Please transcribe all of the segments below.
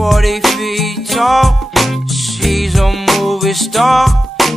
40 feet tall. She's a movie star.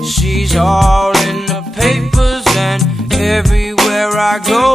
She's all in the papers and everywhere I go.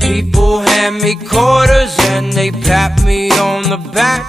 People hand me quarters and they pat me on the back.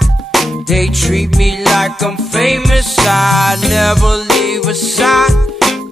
They treat me like I'm famous. I never leave a side.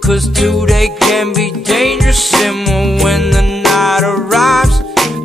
Cause they can be dangerous. And when the night arrives,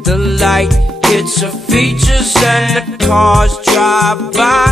the light hits her features and the cars drive by.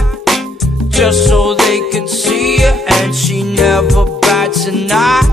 Just so they can see her. And she never bats an eye.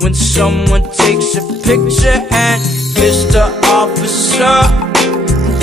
When someone takes a picture and Mr. Officer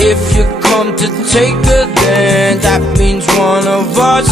if you come to take her, then that means one of us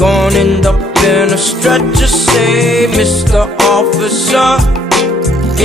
Gonna end up in a stretcher, say Mr. Officer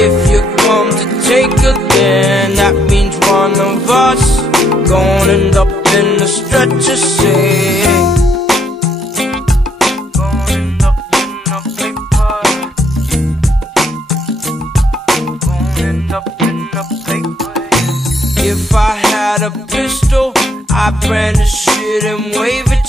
If you come to take her, then that means one of us Gonna end up in a stretcher, paper if I had a pistol, I'd brand the shit and wave it.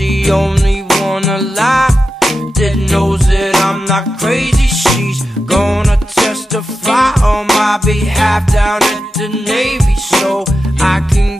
The only one alive that knows that I'm not crazy. She's gonna testify on my behalf down at the Navy so I can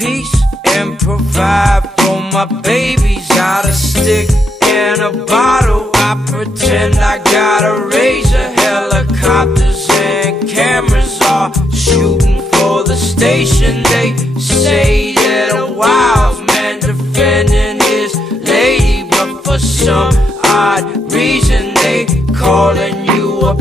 peace and provide for my babies. Got a stick and a bottle. I pretend I got a razor. Helicopters and cameras are shooting for the station. They say that a wild man defending his lady, but for some odd reason they calling you a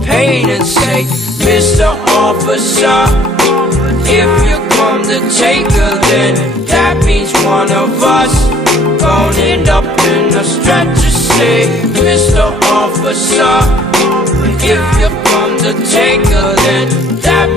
pain and say, Mr. Officer, if you come to take her, then that means one of us gonna end up in a stretcher. Say, Mr. Officer, if you come to take her, then that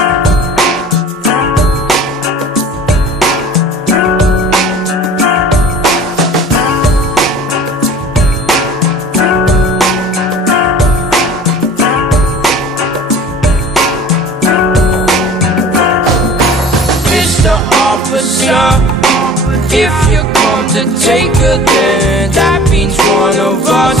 if you come to take her, then that means one of us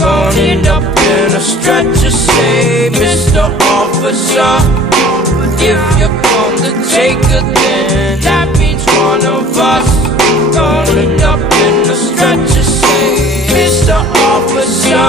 gonna end up in a stretcher. Say, Mr. Officer, if you come to take her, then that means one of us gonna end up in a stretcher. Say, Mr. Officer,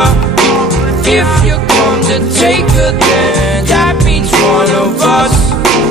if you come to take her, then that means one of us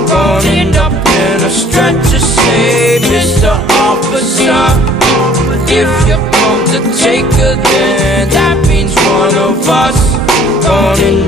gonna end up in a stretcher. Say, Mr. Officer, if you're prone to take a dance That means one of us gonna